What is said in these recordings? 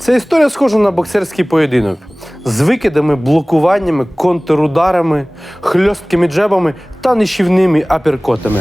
Ця історія схожа на боксерський поєдинок з викидами, блокуваннями, контрударами, хльосткими джебами та нищівними аперкотами.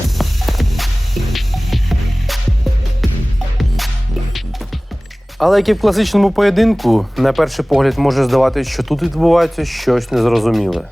Але як і в класичному поєдинку, на перший погляд може здаватися, що тут відбувається щось незрозуміле.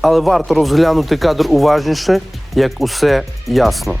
Але варто розглянути кадр уважніше, як усе ясно.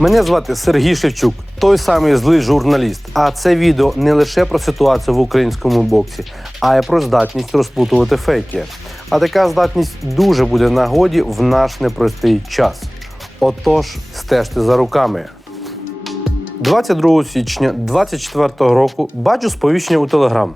Мене звати Сергій Шевчук, той самий злий журналіст. А це відео не лише про ситуацію в українському боксі, а й про здатність розплутувати фейки. А така здатність дуже буде нагоді в наш непростий час. Отож, стежте за руками. 22 січня 2024 року бачу сповіщення у Телеграм.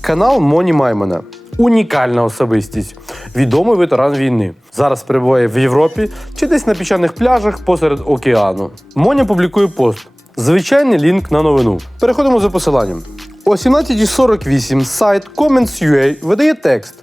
Канал Моні Маймана. Унікальна особистість, відомий ветеран війни. Зараз перебуває в Європі чи десь на піщаних пляжах посеред океану. Моня публікує пост. Звичайний лінк на новину. Переходимо за посиланням. О 17.48 сайт Comments.ua видає текст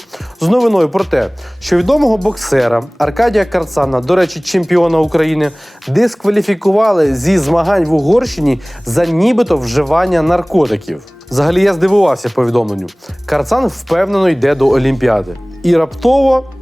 з новиною про те, що відомого боксера Аркадія Карцана, до речі, чемпіона України, дискваліфікували зі змагань в Угорщині за нібито вживання наркотиків. Взагалі я здивувався повідомленню. Карцан впевнено йде до Олімпіади. І раптово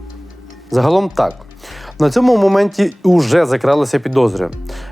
Загалом так. На цьому моменті вже закралися підозри.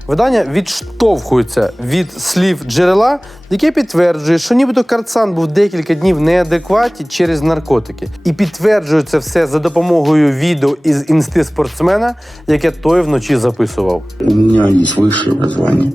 Видання відштовхується від слів джерела, яке підтверджує, що нібито Карцан був декілька днів неадекваті через наркотики. І підтверджує це все за допомогою відео із інсти спортсмена, яке той вночі записував. У меня есть высшее образование,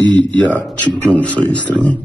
и я чемпион в своей стране.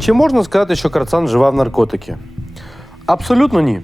Чи можна сказати, що Карцан вживав наркотики? Абсолютно ні.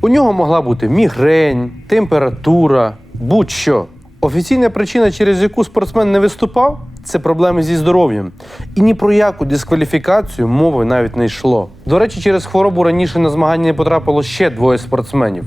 У нього могла бути мігрень, температура, будь-що. Офіційна причина, через яку спортсмен не виступав, це проблеми зі здоров'ям. І ні про яку дискваліфікацію мови навіть не йшло. До речі, через хворобу раніше на змагання не потрапило ще двоє спортсменів.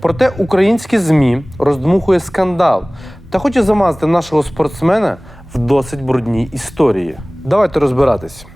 Проте українські ЗМІ роздмухує скандал та хоче замазати нашого спортсмена в досить брудній історії. Давайте розбиратись.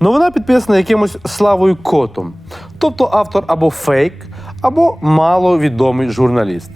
Новина підписана якимось Славою Котом, тобто автор або фейк, або маловідомий журналіст.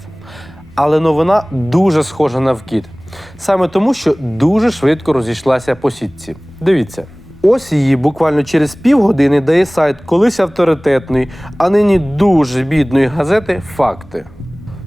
Але новина дуже схожа на вкіт. Саме тому, що дуже швидко розійшлася по сітці. Дивіться. Ось її буквально через півгодини дає сайт колись авторитетної, а нині дуже бідної газети Факти.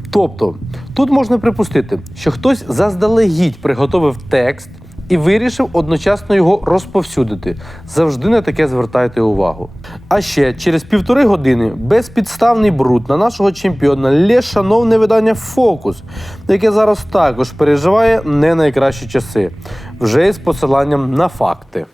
Тобто, тут можна припустити, що хтось заздалегідь приготовив текст і вирішив одночасно його розповсюдити. Завжди на таке звертайте увагу. А ще через півтори години безпідставний бруд на нашого чемпіона лє шановне видання Фокус, яке зараз також переживає не найкращі часи, вже із посиланням на факти.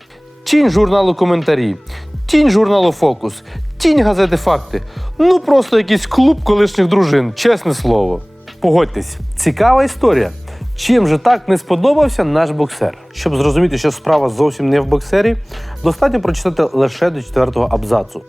Тінь журналу коментарі, тінь журналу Фокус, тінь газети Факти. Ну просто якийсь клуб колишніх дружин, чесне слово. Погодьтесь, цікава історія. Чим же так не сподобався наш боксер? Щоб зрозуміти, що справа зовсім не в боксері, достатньо прочитати лише до четвертого абзацу.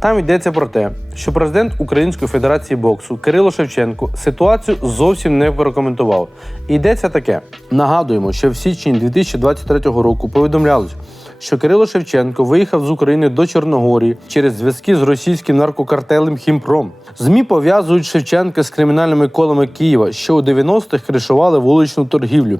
Там йдеться про те, що президент Української федерації боксу Кирило Шевченко ситуацію зовсім не прокоментував. Йдеться таке: нагадуємо, що в січні 2023 року повідомлялось, що Кирило Шевченко виїхав з України до Чорногорії через зв'язки з російським наркокартелем Хімпром. ЗМІ пов'язують Шевченка з кримінальними колами Києва, що у 90-х кришували вуличну торгівлю,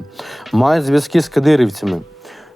мають зв'язки з кадирівцями.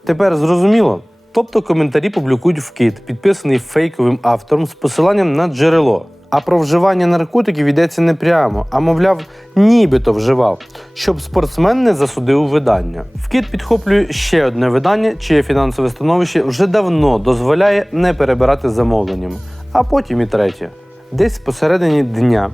Тепер зрозуміло. Тобто коментарі публікують вкид, підписаний фейковим автором з посиланням на джерело. А про вживання наркотиків йдеться не прямо, а мовляв, нібито вживав, щоб спортсмен не засудив видання. Вкид підхоплює ще одне видання, чиє фінансове становище вже давно дозволяє не перебирати замовленнями, а потім і третє. Десь посередині дня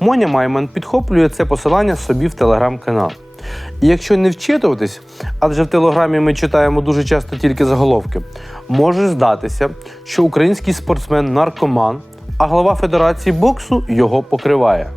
Моня Майман підхоплює це посилання собі в телеграм-канал. І якщо не вчитуватись, адже в телеграмі ми читаємо дуже часто тільки заголовки, може здатися, що український спортсмен наркоман, а голова Федерації боксу його покриває.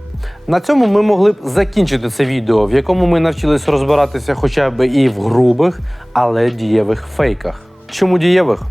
На цьому ми могли б закінчити це відео, в якому ми навчились розбиратися хоча б і в грубих, але дієвих фейках. Чому дієвих?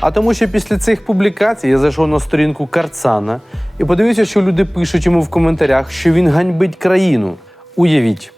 А тому, що після цих публікацій я зайшов на сторінку Карцана і подивився, що люди пишуть йому в коментарях, що він ганьбить країну. Уявіть,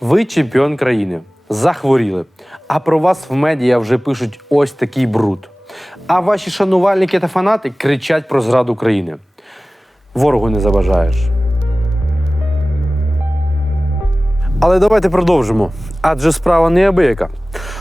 ви чемпіон країни, захворіли. А про вас в медіа вже пишуть ось такий бруд. А ваші шанувальники та фанати кричать про зраду країни. Ворогу не забажаєш. Але давайте продовжимо. Адже справа неабияка.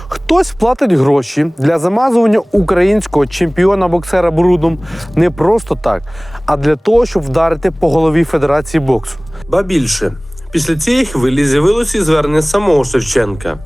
Хтось платить гроші для замазування українського чемпіона боксера брудом не просто так, а для того, щоб вдарити по голові Федерації боксу. Ба більше. Після цієї хвилі з'явилося і звернення самого Шевченка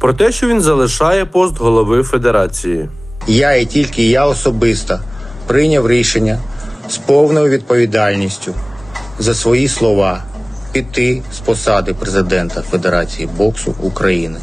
про те, що він залишає пост голови федерації. Я і тільки я особисто прийняв рішення з повною відповідальністю за свої слова піти з посади президента Федерації боксу України.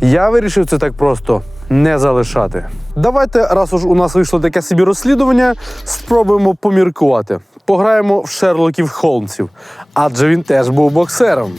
Я вирішив це так просто не залишати. Давайте, раз уж у нас вийшло таке собі розслідування, спробуємо поміркувати. Пограємо в Шерлоків Холмсів, адже він теж був боксером.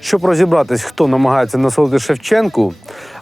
Щоб розібратись, хто намагається насолити Шевченку,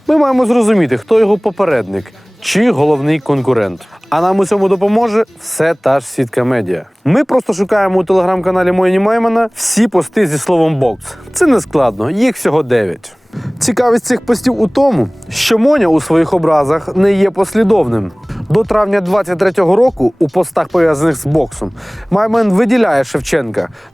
ми маємо зрозуміти, хто його попередник чи головний конкурент. А нам у цьому допоможе все та ж сітка медіа. Ми просто шукаємо у телеграм-каналі Моїні Маймана всі пости зі словом бокс. Це не складно, їх всього 9. Цікавість цих постів у тому, що Моня у своїх образах не є послідовним. До травня 23-го року у постах пов'язаних з боксом Майман виділяє Шевченка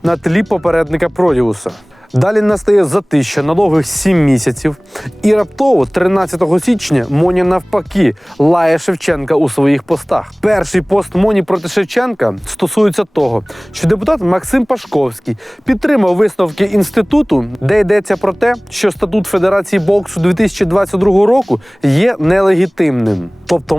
на тлі попередника Продіуса. Далі настає затища на довгих 7 місяців, і раптово, 13 січня, Моня навпаки лає Шевченка у своїх постах. Перший пост Моні проти Шевченка стосується того, що депутат Максим Пашковський підтримав висновки інституту, де йдеться про те, що статут Федерації боксу 2022 року є нелегітимним. Тобто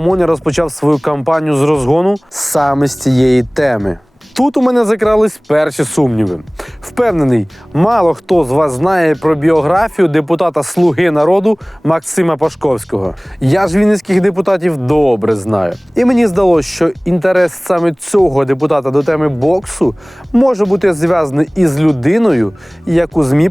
Моня розпочав свою кампанію з розгону саме з цієї теми. Тут у мене закрались перші сумніви. Впевнений, мало хто з вас знає про біографію депутата Слуги народу Максима Пашковського. Я ж вінницьких депутатів добре знаю. І мені здалося, що інтерес саме цього депутата до теми боксу може бути зв'язаний із людиною, яку ЗМІ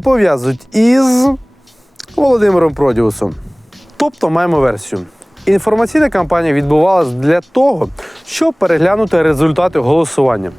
пов'язують із Володимиром Продіусом. Тобто маємо версію. Інформаційна кампанія відбувалась для того, щоб переглянути результати голосування,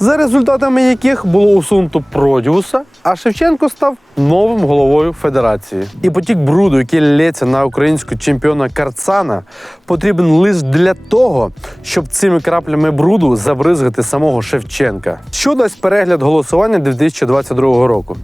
за результатами яких було усунуто Продіуса, а Шевченко став новим головою федерації. І потік бруду, який лється на українського чемпіона Карцана, потрібен лише для того, щоб цими краплями бруду забризгати самого Шевченка. Що дасть перегляд голосування 2022 року?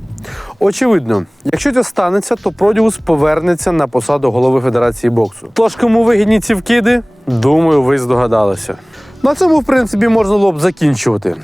Очевидно, якщо це станеться, то Продіус повернеться на посаду голови Федерації боксу. Тож кому вигідні ці вкиди, думаю, ви здогадалися. На цьому, в принципі, можна було б закінчувати.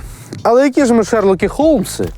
Але які ж ми Шерлоки Холмси,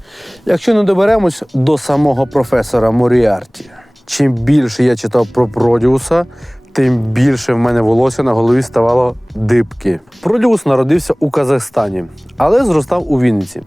якщо не доберемось до самого професора Моріарті? Чим більше я читав про Продіуса, тим більше в мене волосся на голові ставало дибки. Продіус народився у Казахстані, але зростав у Вінниці.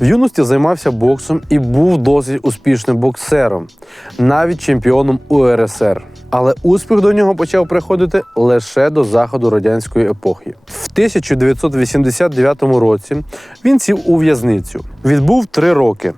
В юності займався боксом і був досить успішним боксером, навіть чемпіоном УРСР. Але успіх до нього почав приходити лише до заходу радянської епохи. В 1989 році він сів у в'язницю, відбув три роки.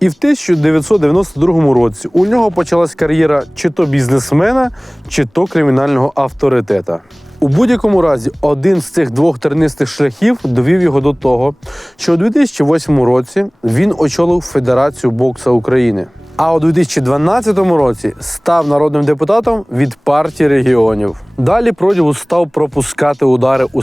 І в 1992 році у нього почалась кар'єра чи то бізнесмена, чи то кримінального авторитета. У будь-якому разі, один з цих двох тернистих шляхів довів його до того, що у 2008 році він очолив Федерацію бокса України. А у 2012 році став народним депутатом від партії регіонів. Далі Продівус став пропускати удари у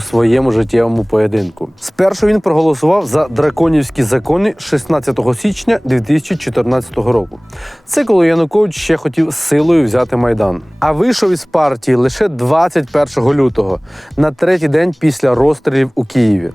своєму життєвому поєдинку. Спершу він проголосував за драконівські закони 16 січня 2014 року. Це коли Янукович ще хотів силою взяти майдан. А вийшов із партії лише 21 лютого, на третій день після розстрілів у Києві,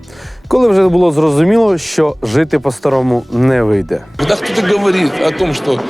коли вже було зрозуміло, що жити по-старому не вийде. Когда кто-то говорит о том, что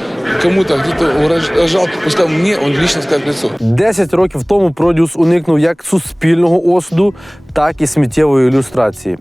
кому-то угрожал, пускай мне он лично скажет в лицо. 10 років тому Продюс уникнув як суспільного осуду, так і сміттєвої ілюстрації.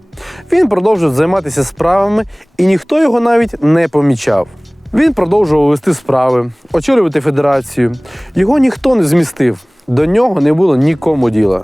Він продовжив займатися справами, і ніхто його навіть не помічав. Він продовжував вести справи, очолювати федерацію. Його ніхто не змістив, до нього не було нікому діла.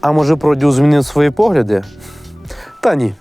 А може, Продюс змінив свої погляди? Та ні.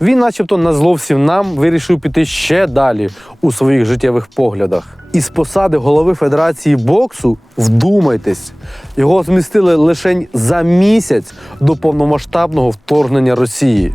Він, начебто, на зло всім нам вирішив піти ще далі у своїх життєвих поглядах. Із посади голови Федерації боксу вдумайтесь, його змістили лише за місяць до повномасштабного вторгнення Росії.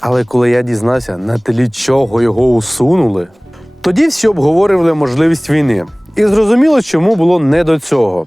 Але коли я дізнався, на тлі чого його усунули, тоді всі обговорювали можливість війни. І зрозуміло, чому було не до цього.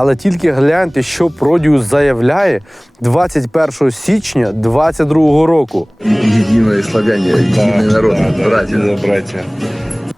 Але тільки гляньте, що Продіус заявляє 21 січня 22 року. единые славяне, единый народ, братья. братья.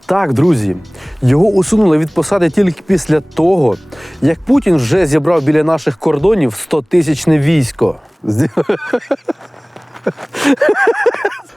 Так, друзі, його усунули від посади тільки після того, як Путін вже зібрав біля наших кордонів 100 тисячне військо.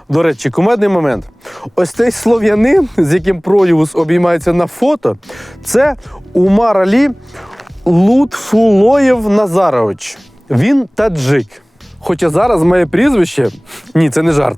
До речі, кумедний момент. Ось цей слов'янин, з яким Продівус обіймається на фото, це Умар Алі Лутфулоєв Назарович. Він таджик. Хоча зараз моє прізвище. Ні, це не жарт.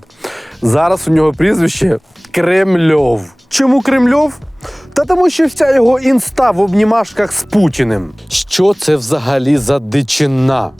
Зараз у нього прізвище Кремльов. Чому Кремльов? Та тому, що вся його інста в обнімашках з Путіним. Що це взагалі за дичина?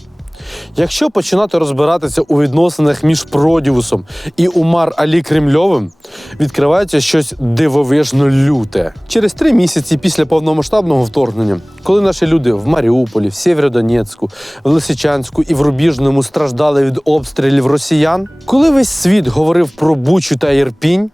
Якщо починати розбиратися у відносинах між Продівусом і Умар Алі Кремльовим, відкривається щось дивовижно люте. Через три місяці після повномасштабного вторгнення, коли наші люди в Маріуполі, в Сєвєродонецьку, в Лисичанську і в Рубіжному страждали від обстрілів росіян, коли весь світ говорив про Бучу та Ірпінь,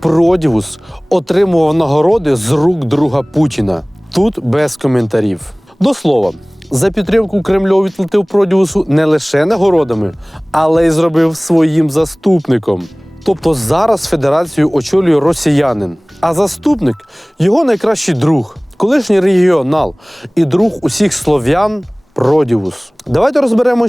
Продівус отримував нагороди з рук друга Путіна. Тут без коментарів. До слова, за підтримку Кремльов відплатив Продіусу не лише нагородами, але й зробив своїм заступником. Тобто зараз федерацію очолює росіянин, а заступник його найкращий друг, колишній регіонал і друг усіх слов'ян Продівус. Давайте розберемо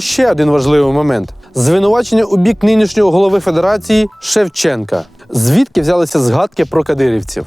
ще один важливий момент: звинувачення у бік нинішнього голови федерації Шевченка. Звідки взялися згадки про кадирівців?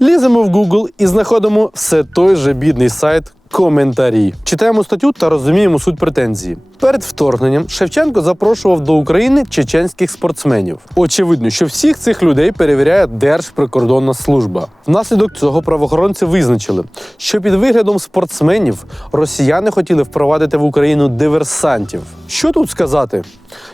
Ліземо в Google і знаходимо все той же бідний сайт коментарі. Читаємо статтю та розуміємо суть претензії. Перед вторгненням Шевченко запрошував до України чеченських спортсменів. Очевидно, що всіх цих людей перевіряє Держприкордонна служба. Внаслідок цього правоохоронці визначили, що під виглядом спортсменів росіяни хотіли впровадити в Україну диверсантів. Що тут сказати?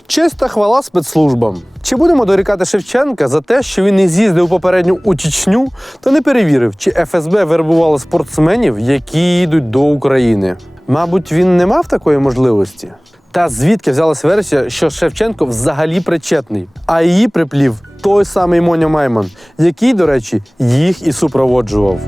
Честь та хвала спецслужбам. Чи будемо дорікати Шевченка за те, що він не з'їздив попередньо у Чечню та не перевірив, чи ФСБ вербувало спортсменів, які їдуть до України? Мабуть, він не мав такої можливості. Та звідки взялась версія, що Шевченко взагалі причетний, а її приплів той самий Моня Майман, який, до речі, їх і супроводжував.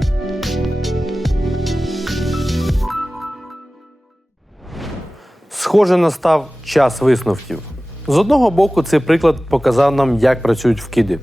Схоже, настав час висновків. З одного боку, цей приклад показав нам, як працюють вкиди,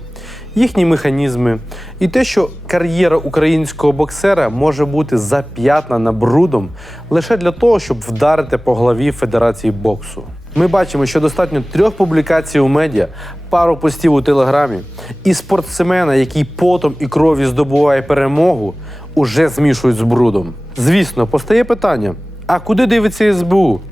їхні механізми, і те, що кар'єра українського боксера може бути зап'ятнана брудом лише для того, щоб вдарити по голові Федерації боксу. Ми бачимо, що достатньо трьох публікацій у медіа, пару постів у телеграмі, і спортсмена, який потом і кров'ю здобуває перемогу, уже змішують з брудом. Звісно, постає питання: а куди дивиться СБУ?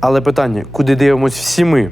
Але питання, куди дивимось всі ми?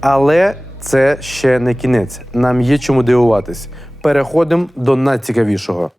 Але це ще не кінець. Нам є чому дивуватись. Переходимо до найцікавішого.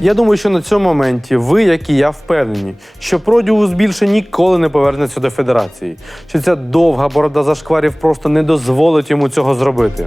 Я думаю, що на цьому моменті ви, як і я, впевнені, що Продіус більше ніколи не повернеться до федерації, що ця довга борода зашкварів просто не дозволить йому цього зробити.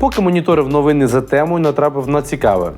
Поки моніторив новини за темою, натрапив на цікаве.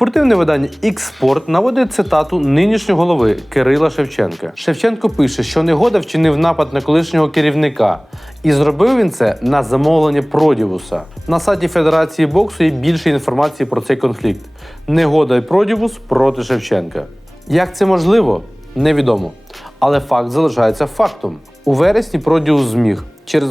Спортивне видання «Ікспорт» наводить цитату нинішнього голови Кирила Шевченка. Шевченко пише, що негода вчинив напад на колишнього керівника, і зробив він це на замовлення Продівуса. На сайті Федерації боксу є більше інформації про цей конфлікт. Негода і Продівус проти Шевченка. Як це можливо? Невідомо. Але факт залишається фактом. У вересні Продіус зміг через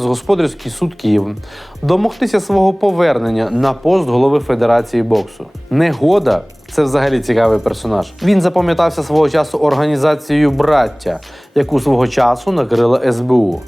господарський суд Києва домогтися свого повернення на пост голови Федерації боксу. Негода це взагалі цікавий персонаж. Він запам'ятався свого часу організацією браття, яку свого часу накрила СБУ.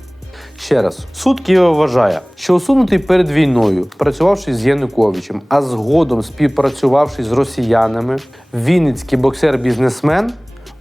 Ще раз, суд Києва вважає, що усунутий перед війною, працювавши з Януковичем, а згодом співпрацювавши з росіянами, вінницький боксер-бізнесмен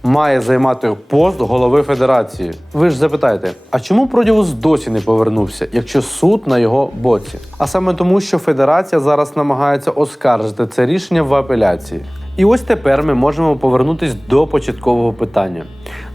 має займати пост голови федерації. Ви ж запитаєте, а чому Продівус досі не повернувся, якщо суд на його боці? А саме тому, що федерація зараз намагається оскаржити це рішення в апеляції. І ось тепер ми можемо повернутись до початкового питання: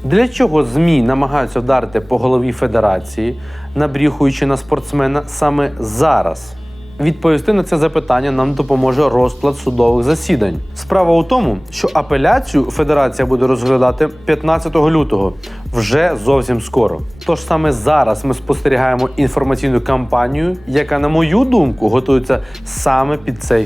для чого ЗМІ намагаються вдарити по голові федерації, набріхуючи на спортсмена саме зараз? Відповісти на це запитання нам допоможе розклад судових засідань. Справа у тому, що апеляцію Федерація буде розглядати 15 лютого, вже зовсім скоро. Тож саме зараз ми спостерігаємо інформаційну кампанію, яка, на мою думку, готується саме під цей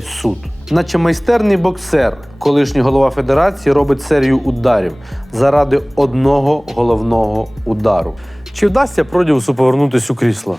суд. Наче майстерний боксер, колишній голова федерації, робить серію ударів заради одного головного удару. Чи вдасться Продівсу повернутись у крісло?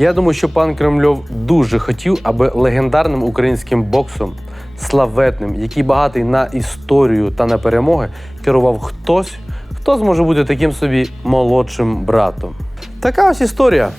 Я думаю, що пан Кремльов дуже хотів, аби легендарним українським боксом, славетним, який багатий на історію та на перемоги, керував хтось, хто зможе бути таким собі молодшим братом. Така ось історія.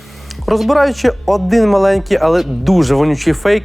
Розбираючи один маленький, але дуже вонючий фейк,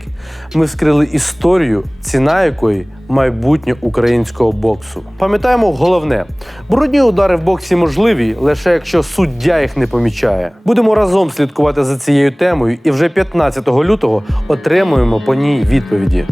ми вскрили історію, ціна якої майбутнє українського боксу. Пам'ятаємо головне: брудні удари в боксі можливі, лише якщо суддя їх не помічає. Будемо разом слідкувати за цією темою і вже 15 лютого отримуємо по ній відповіді.